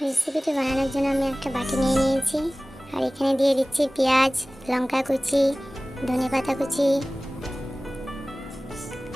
রেসিপিটি বানানোর জন্য আমি একটা বাটি নিয়ে নিয়েছি। আর এখানে দিয়ে দিচ্ছি পেঁয়াজ, লঙ্কা কুচি, ধনে পাতা কুচি,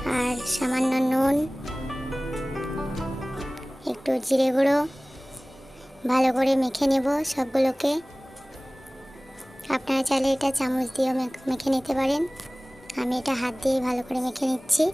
আর সামান্য নুন, একটু জিরে গুঁড়ো। ভালো করে মেখে নেব সবগুলোকে। আপনারা চাইলে এটা চামচ দিয়েও মেখ- নিতে পারেন। আমি এটা হাত দিয়ে ভালো করে মেখে নিচ্ছি।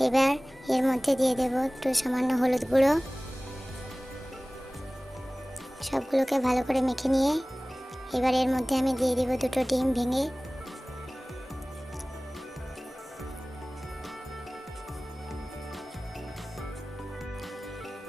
এবার এর মধ্যে দিয়ে দেব একটু সামান্য হলুদ গুঁড়ো। সবগুলোকে ভালো করে মেখে নিয়ে এবার এর মধ্যে আমি দিয়ে দিব দুটো ডিম ভেঙে।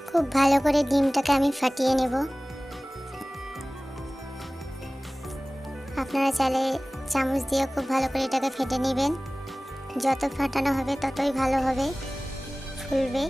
খুব ভালো করে ডিমটাকে আমি ফাটিয়ে নেব। আপনারা চাইলে চামচ দিয়ে খুব ভালো করে এটাকে ফেটে নেবেন। যত ফাটানো হবে ততই ভালো হবে, ফুলবে।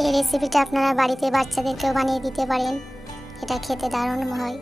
এই রেসিপিটা আপনারা বাড়িতে বাচ্চাদেরকেও বানিয়ে দিতে পারেন। এটা খেতে দারুণ হয়।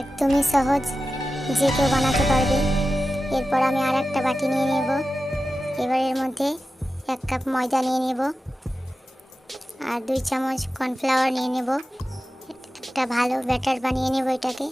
একদমই সহজ, যে কেউ বানাতে পারবে। এরপর আমি আর একটা বাটি নিয়ে নেব। এবার এর মধ্যে এক কাপ ময়দা নিয়ে নেব। আর দুই চামচ কর্নফ্লাওয়ার নিয়ে নেব। একটা ভালো ব্যাটার বানিয়ে নেব এটাকে।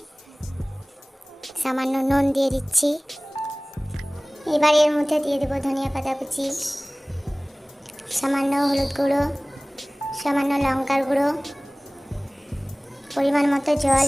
সামান্য নুন দিয়ে দিচ্ছি। এবার এর মধ্যে দিয়ে দেবো ধনিয়া পাতা কুচি। সামান্য হলুদ গুঁড়ো, সামান্য লঙ্কার গুঁড়ো, পরিমাণ মতো জল।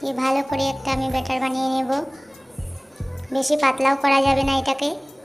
দিয়ে ভালো করে একটা আমি ব্যাটার বানিয়ে নেব। বেশি পাতলাও করা যাবে না এটাকে।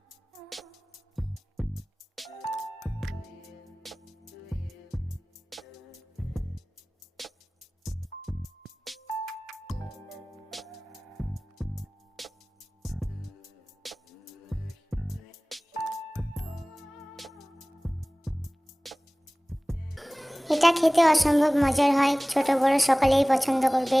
এটা খেতে অসম্ভব মজার হয়। ছোট, বড় সকলেই পছন্দ করবে।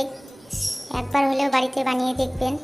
একবার হলেও বাড়িতে বানিয়ে দেখবেন।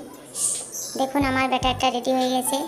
দেখুন আমার ব্যাটারটা রেডি হয়ে গেছে।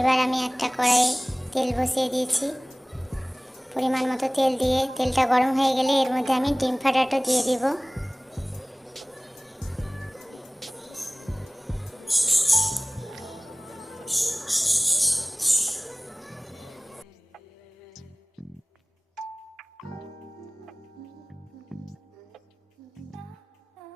এবার আমি একটা কড়াইয়ে তেল বসিয়ে দিয়েছি। পরিমাণ মতো তেল দিয়ে তেলটা গরম হয়ে গেলে এর মধ্যে আমি ডিম ফাটাটা দিয়ে দিব।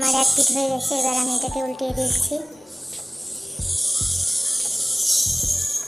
আমার এক পিঠ হয়ে গেছে, এবার আমি এটাকে উল্টিয়ে দিচ্ছি।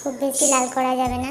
খুব বেশি লাল করা যাবে না।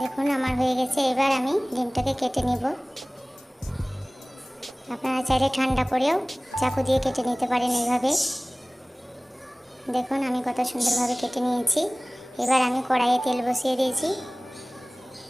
দেখুন, আমার হয়ে গেছে, এবার আমি ডিমটাকে কেটে নেব। আপনারা চাইলে ঠান্ডা করেও চাকু দিয়ে কেটে নিতে পারেন এইভাবে। দেখুন, আমি কত সুন্দরভাবে কেটে নিয়েছি। এবার আমি কড়াইয়ে তেল বসিয়ে দিয়েছি।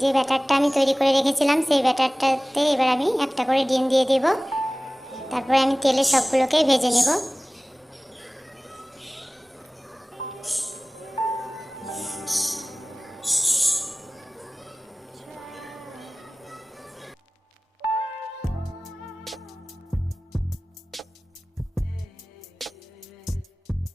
যে ব্যাটারটা আমি তৈরি করে রেখেছিলাম, সেই ব্যাটারটাতে এবার আমি একটা করে ডিম দিয়ে দেবো। তারপরে আমি তেলে সবগুলোকে ভেজে নেব।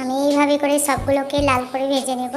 আমি এইভাবে করে সবগুলোকে লাল করে ভেজে নেব।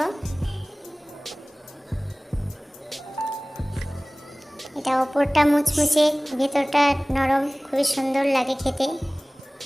এটা ওপরটা মুচমুচে ভেতরটা নরম, খুবই সুন্দর লাগে খেতে।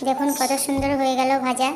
দেখুন কত সুন্দর হয়ে গেল ভাজা।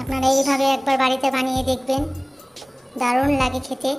আপনারা এইভাবে একবার বাড়িতে বানিয়ে দেখবেন। দারুণ লাগে খেতে।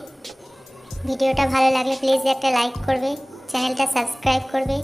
ভিডিওটা ভালো লাগলে প্লিজ একটা লাইক করবে, চ্যানেলটা সাবস্ক্রাইব করবে।